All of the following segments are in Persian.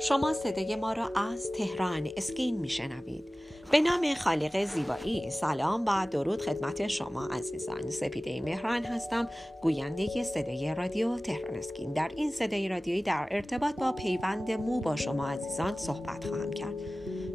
شما صدای ما را از تهران اسکین میشنوید. به نام خالق زیبایی سلام و درود خدمت شما عزیزان. سپیده مهران هستم. گوینده صدای رادیو تهران اسکین. در این صدای رادیویی در ارتباط با پیوند مو با شما عزیزان صحبت خواهم کرد.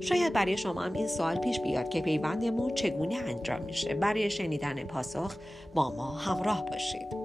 شاید برای شما هم این سوال پیش بیاد که پیوند مو چگونه انجام میشه. برای شنیدن پاسخ با ما همراه باشید.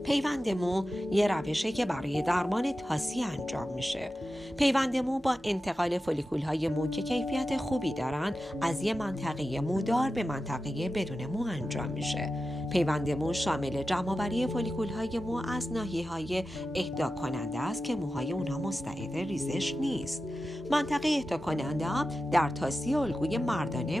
پیوند مو یه روشه که برای درمان تاسی انجام میشه. پیوند مو با انتقال فولیکول های مو که کیفیت خوبی دارن از یه منطقه مودار به منطقه بدون مو انجام میشه. پیوند مو شامل جمعآوری فولیکول های مو از ناحیه های اهدا کننده است که موهای اونها مستعد ریزش نیست. منطقه اهدا کننده در تاسی الگوی مردانه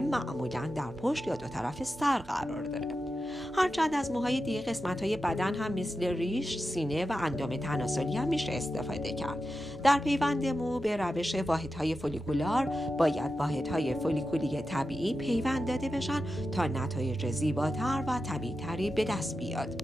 معمولا در پشت یا دو طرف سر قرار داره. هرچند از موهای دیگه قسمت های بدن هم مثل ریش، سینه و اندام تناسلی هم میشه استفاده کرد. در پیوند مو به روش واحدهای فولیکولار باید واحدهای فولیکولی طبیعی پیوند داده بشن تا نتایج زیباتر و طبیعیتری به دست بیاد.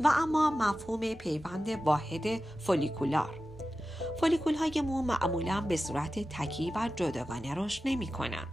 و اما مفهوم پیوند واحد فولیکولار فولیکول های مو معمولا به صورت تکی و جداگانه رشد نمی کنن.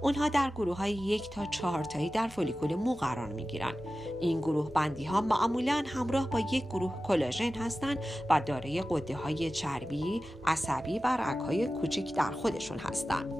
اونها در گروه های یک تا چهار تایی در فولیکول مو قرار می گیرن. این گروه بندی ها معمولا همراه با یک گروه کلاژن هستند و دارای قده های چربی، عصبی و رگ های کوچیک در خودشون هستند.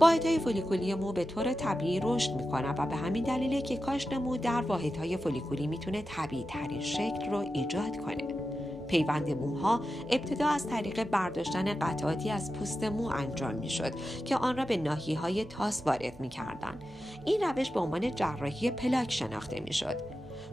واحدهای فولیکولی مو به طور طبیعی رشد می‌کنن و به همین دلیله که کاشت مو در واحدهای فولیکولی می‌تونه طبیعی ترین شکل رو ایجاد کنه. پیوند موها ابتدا از طریق برداشتن قطعاتی از پوست مو انجام می شد که آن را به ناحی های تاس وارد می کردن. این روش به عنوان جراحی پلاک شناخته می شد.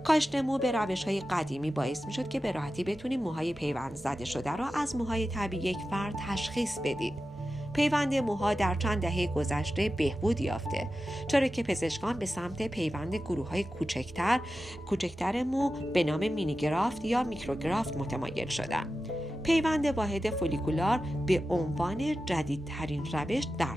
کاشت مو به روش های قدیمی باعث می شد که به راحتی بتونید موهای پیوند زده شده را از موهای طبیعی یک فرد تشخیص بدید. پیوند موها در چند دهه گذشته بهبود یافته چرا که پزشکان به سمت پیوند گروه های کوچکتر کوچکتر مو به نام مینیگرافت یا میکروگرافت متمایل شدن پیوند واحد فولیکولار به عنوان جدیدترین روش در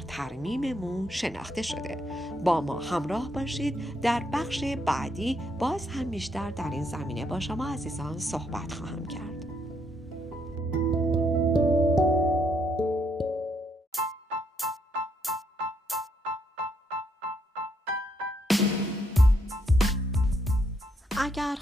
ترمیم مو شناخته شده. با ما همراه باشید. در بخش بعدی باز هم بیشتر در این زمینه با شما عزیزان صحبت خواهم کرد.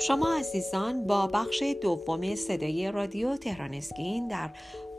شما عزیزان با بخش دوم صدای رادیو تهران اسکین در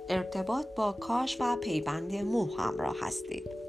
ارتباط با کاش و پیوند مو همراه هستید.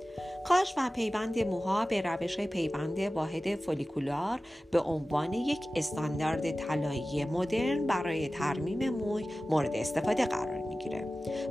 کاش و پیوند موها به روش پیوند واحد فولیکولار به عنوان یک استاندارد طلایی مدرن برای ترمیم موی مورد استفاده قرار می‌گیره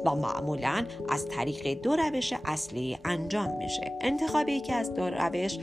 و معمولا از طریق دو روش اصلی انجام میشه. انتخاب یکی از دو روش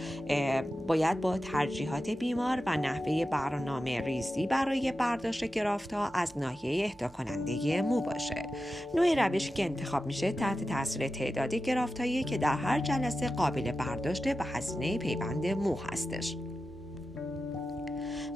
باید با ترجیحات بیمار و نحوه برنامه ریزی برای برداشت گرافت ها از ناحیه اهدا کننده مو باشه. نوع روشی که انتخاب میشه تحت تاثیر تعداد گرافت هایی که در هر جلسه قابل برداشته و هزینه پیوند مو هستش.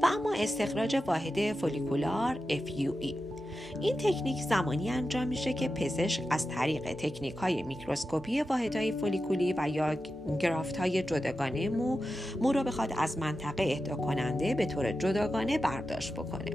و اما استخراج واحد فولیکولار FUE این تکنیک زمانی انجام میشه که پزشک از طریق تکنیک های میکروسکوپی واحد های فولیکولی و یا گرافت های جداگانه مو مو رو بخواد از منطقه اهدا کننده به طور جداگانه برداشت بکنه.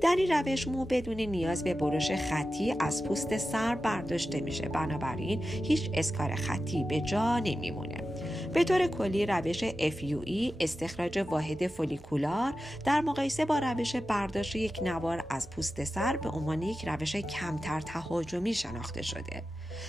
در این روش مو بدون نیاز به برش خطی از پوست سر برداشته میشه. بنابراین هیچ اسکار خطی به جا نمیمونه. به طور کلی روش FUE استخراج واحد فولیکولار در مقایسه با روش برداشت یک نوار از پوست سر به عنوان یک روش کمتر تهاجمی شناخته شده.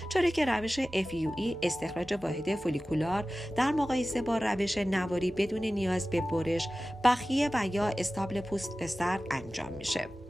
چرا که روش FUE استخراج واحد فولیکولار در مقایسه با روش نواری بدون نیاز به برش بخیه و یا استابل پوست سر انجام میشه.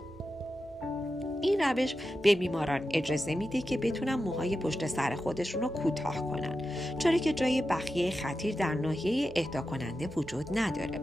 این روش به بیماران اجازه میده که بتونن موهای پشت سر خودشون رو کوتاه کنن چرا که جای بخیه خطیر در ناحیه اهدا کننده وجود نداره.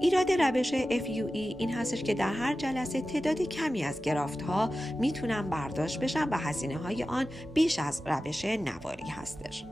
ایراد روش FUE این هستش که در هر جلسه تعداد کمی از گرافت ها می‌تونن برداشت بشن و هزینه های آن بیش از روش نواری هستش.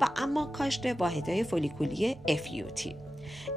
و اما کاشت واحدهای فولیکولی FUT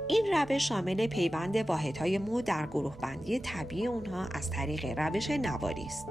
این روش شامل پیوند واحدهای مو در گروه بندی طبیعی اونها از طریق روش نواری است.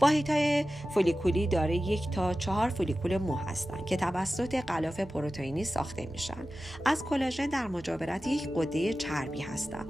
واحدهای فولیکولی داره یک تا چهار فولیکول مو هستند که توسط غلاف پروتئینی ساخته میشن. از کلاژن در مجاورت یک قده چربی هستند.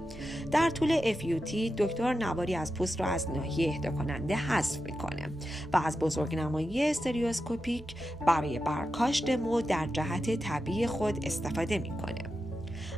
در طول FUT دکتر نواری از پوست را از ناحیه اهدا کننده حذف می‌کنه و از بزرگنمایی استریوسکوپیک برای برکاشت مو در جهت طبیعی خود استفاده می‌کنه.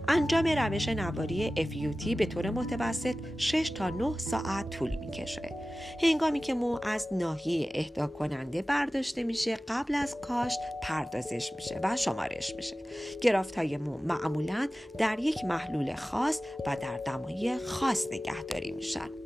انجام روش نواری FUT به طور متوسط 6 تا 9 ساعت طول می‌کشه. هنگامی که مو از ناحیه اهدا کننده برداشته میشه قبل از کاشت پردازش میشه و شمارش میشه. گرافت های مو معمولا در یک محلول خاص و در دمایی خاص نگهداری میشن.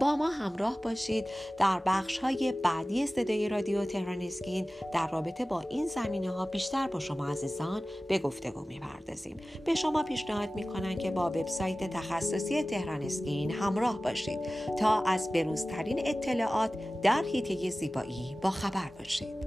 با ما همراه باشید در بخش های بعدی صدای رادیو تهران اسکین در رابطه با این زمینه ها بیشتر با شما عزیزان به گفتگو می‌پردازیم. به شما پیشنهاد می‌کنن که با وبسایت تخصصی تهران اسکین همراه باشید تا از بروزترین اطلاعات در حیطه زیبایی با خبر باشید.